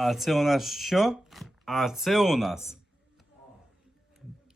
А це у нас що? А це у нас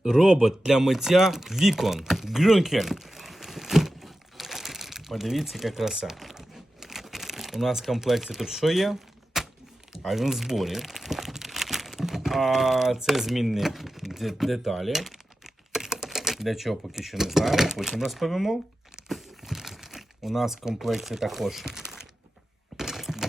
робот для миття вікон. Грюнкен. Подивіться, яка краса. У нас в комплекті тут що є? А він в зборі. А це змінні деталі. Для чого поки що не знаю, потім розповімо. У нас в комплекті також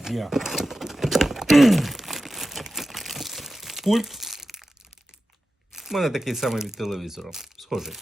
є пульт. У мене такий самий від телевізора. Схожий.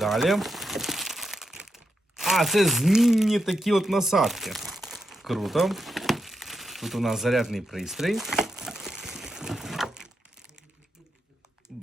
Далі. А, це змінні такі от насадки. Круто. Тут у нас зарядний пристрій.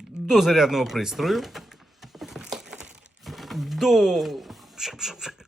До зарядного пристрою. До. Пшик-пшик-пшик.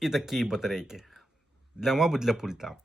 І такі батарейки. Для, мабуть, для пульта.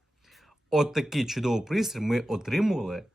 От такий чудовий пристрій ми отримували,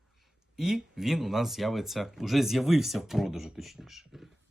і він у нас з'явиться, уже з'явився в продажу, точніше.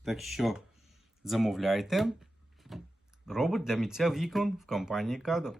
Так що замовляйте. Робот для миття вікон в компанії Кадо.